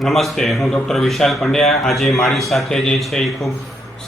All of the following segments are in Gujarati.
નમસ્તે, હું ડૉક્ટર વિશાલ પંડ્યા. આજે મારી સાથે જે છે એ ખૂબ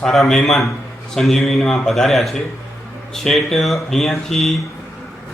સારા મહેમાન સંજીવનીમાં પધાર્યા છે. છેટ અહીંયાથી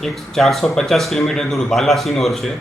એક ચારસો પચાસ કિલોમીટર દૂર બાલાસિનોર છે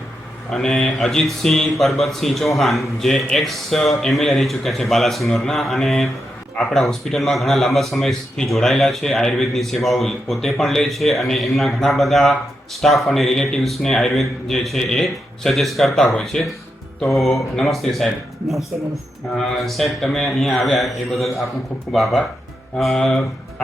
અને અજીતસિંહ પરબતસિંહ ચૌહાણ જે એક્સ એમએલએ રહી ચૂક્યા છે બાલાસિનોરના અને આપણા હોસ્પિટલમાં ઘણા લાંબા સમયથી જોડાયેલા છે. આયુર્વેદની સેવાઓ પોતે પણ લે છે અને એમના ઘણા બધા સ્ટાફ અને રિલેટિવ્સને આયુર્વેદ જે છે એ સજેસ્ટ કરતા હોય છે. તો નમસ્તે સાહેબ. નમસ્તે નમસ્તે. સાહેબ તમે અહીંયા આવ્યા એ બદલ આપનો ખૂબ ખૂબ આભાર.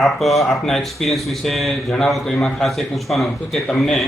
આપ આપના એક્સપિરિયન્સ વિશે જણાવો તો એમાં ખાસ એ પૂછવાનું હતું કે તમને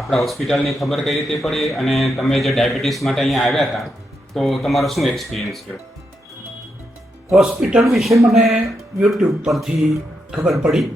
આપણા હોસ્પિટલની ખબર કઈ રીતે પડી અને તમે જે ડાયાબિટીસ માટે અહીંયા આવ્યા હતા તો તમારો શું એક્સપિરિયન્સ રહ્યો હોસ્પિટલ વિશે મને યુટ્યુબ પરથી ખબર પડી.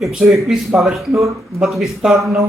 એકસો એકવીસ બાલકનોર મત વિસ્તારનો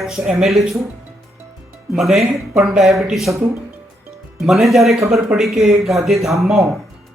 એક્સ એમએલએ છું. મને પણ ડાયાબિટીસ હતું. મને જ્યારે ખબર પડી કે ગાંધીધામમાં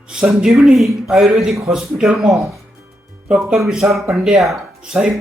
સંજીવની આયુર્વેદિક હોસ્પિટલમાં ડૉક્ટર વિશાલ પંડ્યા સાહેબ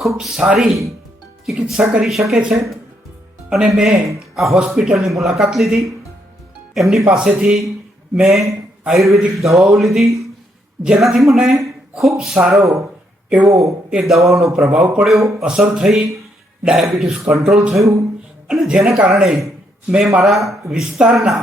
ખૂબ સારી ચિકિત્સા કરી શકે છે અને મેં આ હોસ્પિટલની મુલાકાત લીધી. એમની પાસેથી મેં આયુર્વેદિક દવાઓ લીધી, જેનાથી મને ખૂબ સારો એવો એ દવાઓનો પ્રભાવ પડ્યો, અસર થઈ, ડાયાબિટીસ કંટ્રોલ થયું અને જેને કારણે મેં મારા વિસ્તારના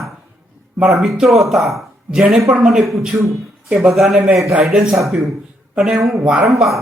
મારા મિત્રો હતા, જેણે પણ મને પૂછ્યું એ બધાને મેં ગાઈડન્સ આપ્યું. અને હું વારંવાર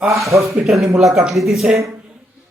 આ હોસ્પિટલની મુલાકાત લીધી છે.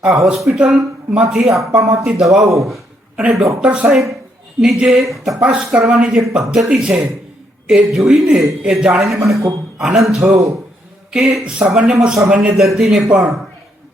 આ હોસ્પિટલમાંથી આપવામાં આવતી દવાઓ અને ડૉક્ટર સાહેબની જે તપાસ કરવાની જે પદ્ધતિ છે, એ જોઈને, એ જાણીને મને ખૂબ આનંદ થયો કે સામાન્યમાં સામાન્ય દર્દીને પણ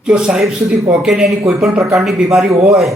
જો સાહેબ સુધી પહોંચે ને એની કોઈ પણ પ્રકારની બીમારી હોય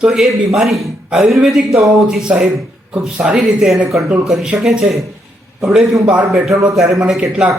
તો એ બીમારી આયુર્વેદિક દવાઓથી સાહેબ ખૂબ સારી રીતે એને કંટ્રોલ કરી શકે છે. હવે જ હું બહાર બેઠેલો ત્યારે મને કેટલાક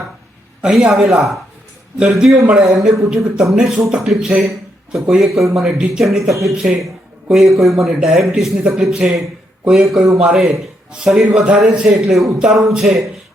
અહીં આવેલા દર્દીઓ મળ્યા એમને પૂછ્યું કે તમને શું તકલીફ છે? તો કોઈએ કહ્યું, મને ડીચરની તકલીફ છે, કોઈએ કહ્યું, મને ડાયાબિટીસની તકલીફ છે, કોઈએ કહ્યું, મારે શરીર વધારે છે એટલે ઉતારવું છે.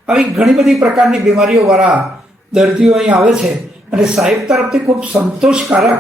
આવી ઘણી બધી પ્રકારની બીમારીઓવાળા દર્દીઓ અહીં આવે છે. અને સાહેબ તરફથી ખૂબ સંતોષકારક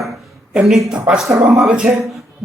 એમની તપાસ કરવામાં આવે છે.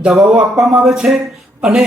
દવાઓ આપવામાં આવે છે અને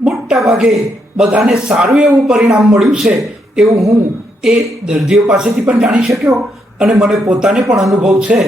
મોટા ભાગે બધાને સારું એવું પરિણામ મળ્યું છે એવું હું એ દર્દીઓ પાસેથી પણ જાણી શક્યો અને મને પોતાને પણ અનુભવ છે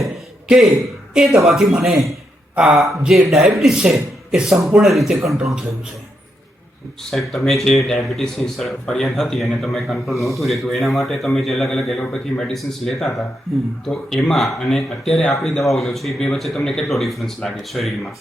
કે એ દવાથી મને આ જે ડાયાબિટીસ છે એ સંપૂર્ણ રીતે કંટ્રોલ થયું છે. સાહેબ તમે જે ડાયાબિટીસની ફરિયાદ હતી અને તમે કંટ્રોલ નહોતું રહેતું એના માટે તમે જે અલગ અલગ એલોપેથી મેડિસિન્સ લેતા હતા તો એમાં અને અત્યારે આપણી દવાઓ લો છે એ બે વચ્ચે તમને કેટલો ડિફરન્સ લાગે શરીરમાં?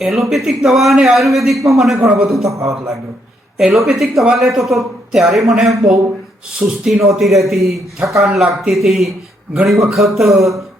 એલોપેથિક દવા અને આયુર્વેદિકમાં મને ઘણો બધો તફાવત લાગ્યો. એલોપેથિક દવા લેતો તો ત્યારે મને બહુ સુસ્તી નહોતી રહેતી, થકાન લાગતી હતી, ઘણી વખત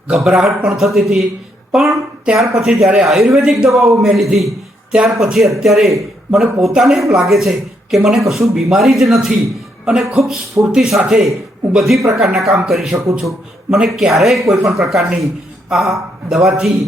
ગભરાહટ પણ થતી હતી. પણ ત્યાર પછી જ્યારે આયુર્વેદિક દવાઓ મેં લીધી, ત્યાર પછી અત્યારે મને પોતાને એમ લાગે છે કે મને કશું બીમારી જ નથી અને ખૂબ સ્ફૂર્તિ સાથે હું બધી પ્રકારના કામ કરી શકું છું. મને ક્યારેય કોઈ પણ પ્રકારની આ દવાથી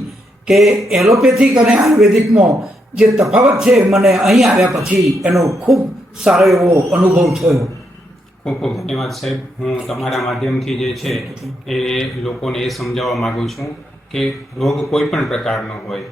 કે એલોપેથિક અને આયુર્વેદિકમાં જે તફાવત છે મને અહીં આવ્યા પછી એનો ખૂબ સારો એવો અનુભવ થયો. ખૂબ ખૂબ ધન્યવાદ સાહેબ. હું તમારા માધ્યમથી જે છે એ લોકોને એ સમજાવવા માંગુ છું કે રોગ કોઈ પણ પ્રકારનો હોય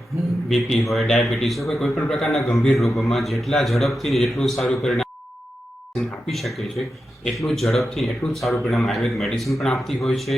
બીપી હોય ડાયાબિટીસ હોય કોઈ પણ પ્રકારના ગંભીર રોગોમાં જેટલા ઝડપથી જેટલું સારું પરિણામ આપી શકે છે એટલું ઝડપથી એટલું જ સારું પરિણામ આયુર્વેદ મેડિસિન પણ આપતી હોય છે.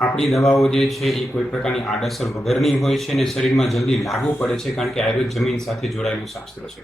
આપણી દવાઓ જે છે એ કોઈ પ્રકારની આડઅસર વગરની હોય છે અને શરીરમાં જલ્દી લાગુ પડે છે કારણ કે આયુર્વેદ જમીન સાથે જોડાયેલું શાસ્ત્ર છે.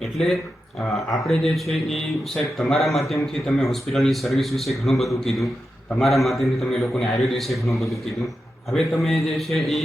એટલે આપણે જે છે એ સાહેબ તમારા માધ્યમથી તમે હોસ્પિટલની સર્વિસ વિશે ઘણું બધું કીધું, તમારા માધ્યમથી તમે લોકોને આયુર્વેદ વિશે ઘણું બધું કીધું. હવે તમે જે છે એ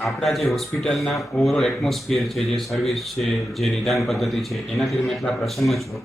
આપણા જે હોસ્પિટલના ઓવરઓલ એટમોસ્ફિયર છે, જે સર્વિસ છે, જે નિદાન પદ્ધતિ છે, એનાથી તમે એટલા પ્રસન્ન છો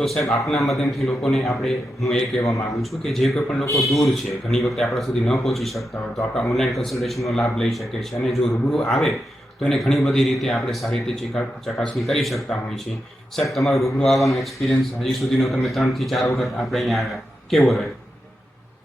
તો સાહેબ, આપના માધ્યમથી લોકોને આપણે હું એ કહેવા માગું છું કે જે કોઈ પણ લોકો દૂર છે, ઘણી વખતે આપણા સુધી ન પહોંચી શકતા હોય, તો આપણા ઓનલાઈન કન્સલ્ટેશનનો લાભ લઈ શકે છે અને જો રૂબરૂ આવે, તો એને ઘણી બધી રીતે આપણે સારી રીતે ચકાસણી કરી શકતા હોઈએ છીએ સાહેબ, તમારો રૂબરૂ આવવાનો એક્સપિરિયન્સ હજી સુધીનો તમે ત્રણથી ચાર વખત આપણે અહીંયા આવ્યા. કેવો રહે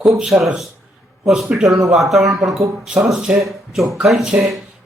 ખૂબ સરસ. હોસ્પિટલનું વાતાવરણ પણ ખૂબ સરસ છે, ચોખ્ખાઈ છે.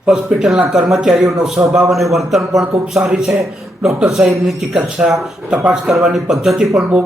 હોસ્પિટલના કર્મચારીઓનો સ્વભાવ અને વર્તન પણ ખૂબ સારી છે. ડૉક્ટર સાહેબની ચિકિત્સા તપાસ કરવાની પદ્ધતિ પણ બહુ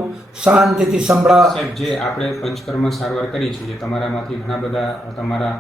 શાંતિથી સંભળા સાહેબ જે આપણે પંચકર્મ સારવાર કરી છે જે તમારામાંથી ઘણા બધા તમારા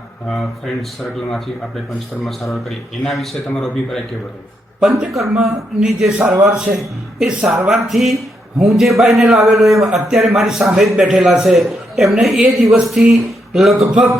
ફ્રેન્ડ સર્કલમાંથી આપણે પંચકર્મ સારવાર કરી એના વિશે તમારો અભિપ્રાય કેવો રહ્યો? પંચકર્મની જે સારવાર છે એ સારવારથી હું જે ભાઈને લાવેલો એ અત્યારે મારી સામે જ બેઠેલા છે. એમને એ દિવસથી લગભગ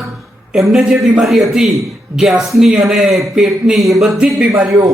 એમને જે બીમારી હતી ગેસની અને પેટની એ બધી જ બીમારીઓ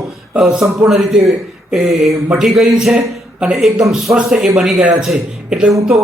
સંપૂર્ણ રીતે એ મટી ગઈ છે અને એકદમ સ્વસ્થ એ બની ગયા છે. એટલે હું તો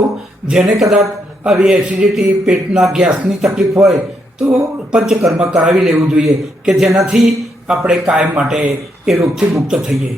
જેને કદાચ આવી એસિડિટી પેટના ગેસની તકલીફ હોય તો પંચકર્મ કરાવી લેવું જોઈએ કે જેનાથી આપણે કાયમ માટે એ રોગથી મુક્ત થઈએ.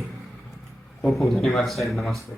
ખૂબ ખૂબ ધન્યવાદ સાહેબ. નમસ્તે.